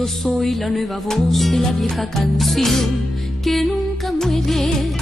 Yo soy la nueva voz de la vieja canción que nunca muere.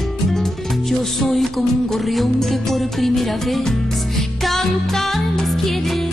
Yo soy como un gorrión que por primera vez cantar les quiere.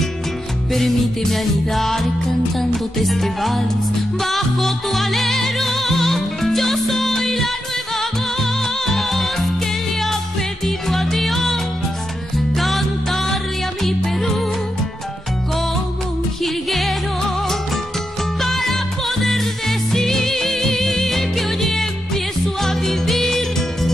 Permíteme anidar cantándote este bajo tu alero.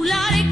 Voz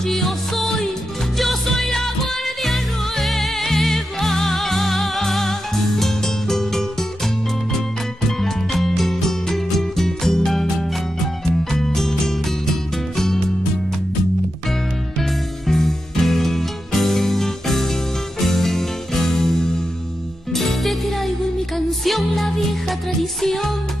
vieja tradición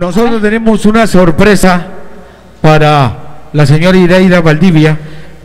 Nosotros tenemos una sorpresa para la señora Iraida Valdivia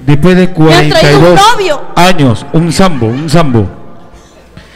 después de Me han traído un 42 novio. años, un sambo, un sambo.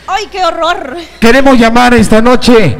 ¡Ay, qué horror! Queremos llamar esta noche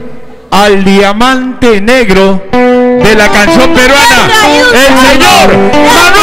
al diamante negro de la canción peruana, el señor Manuel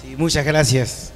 Sí, muchas gracias.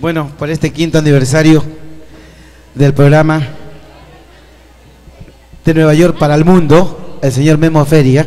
Bueno, por este quinto aniversario del programa de Nueva York para el mundo, el señor Memo Feria,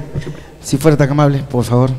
si fuera tan amable, por favor.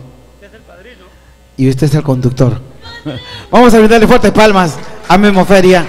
Y usted es el conductor. Vamos a brindarle fuertes palmas a Memo Feria.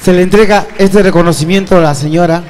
Se le entrega este reconocimiento a la señora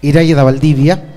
Irayda Valdivia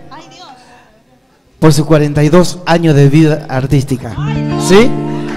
por sus 42 años de vida artística. ¿Sí?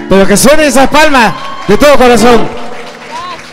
Pero que suenen esas palmas de todo corazón.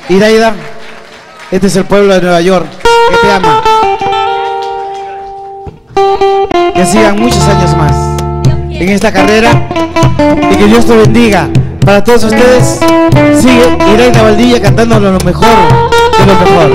Iraida, este es el pueblo de Nueva York que te ama. Que sigan muchos años más en esta carrera y que Dios te bendiga. Para todos ustedes, sigue Iraida Valdivia cantando lo mejor de lo mejor.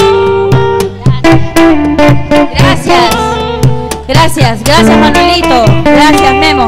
Gracias. Gracias, gracias Manuelito. Gracias Memo.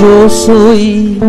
Yo soy,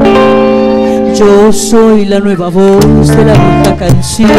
yo soy la nueva voz de la vieja canción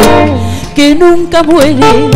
que nunca muere.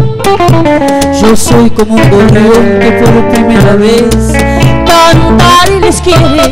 Yo soy como un gorrión que por primera vez cantar y les quiere.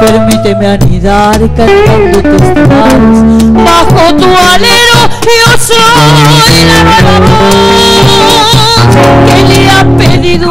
Permíteme anidar cantando tus temores. Bajo tu alero yo soy la nueva voz que le ha pedido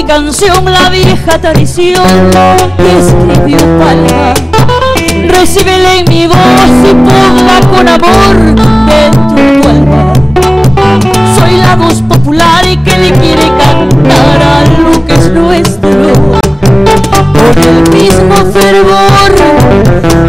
mi canción la vieja tradición que escribió Palma. Recíbela en mi voz y ponla con amor dentro de tu alma. Soy la voz popular y que le quiere cantar a lo que es nuestro. Con el mismo fervor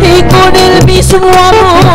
y con el mismo amor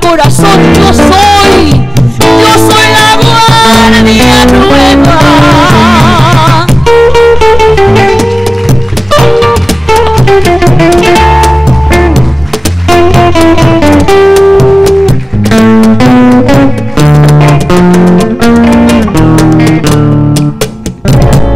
corazón. Yo soy, yo soy la guardia nueva.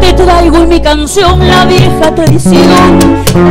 Te traigo en mi canción la vieja tradición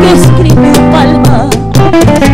que escribe Palma.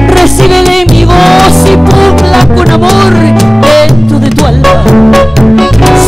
Recibe mi voz y ponla con amor dentro de tu alma.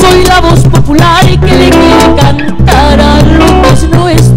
Soy la voz popular que le quiere cantar a lo que.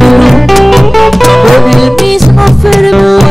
Con el mismo fervor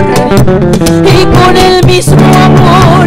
y con el mismo amor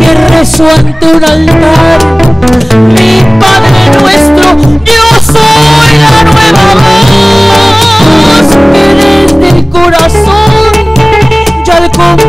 que rezo ante un altar.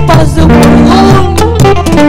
Al compás de cordón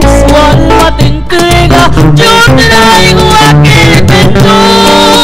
su alma te entrega. Yo traigo aquel pendón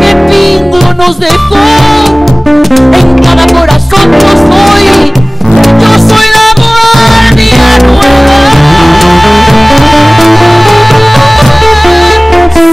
que Pingo nos dejó en cada corazón. Yo soy, yo soy la guardia nueva.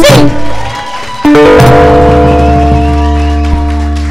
Sí.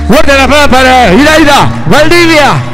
Fuerte la palabra para Iraida, Valdivia.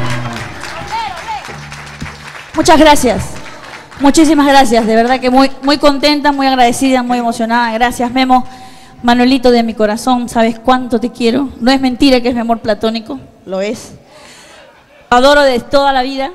Muchas gracias. Muchísimas gracias. De verdad que muy, muy contenta, muy agradecida, muy emocionada. Gracias, Memo. Manuelito de mi corazón, sabes cuánto te quiero. No es mentira que es mi amor platónico, lo es. Adoro de toda la vida.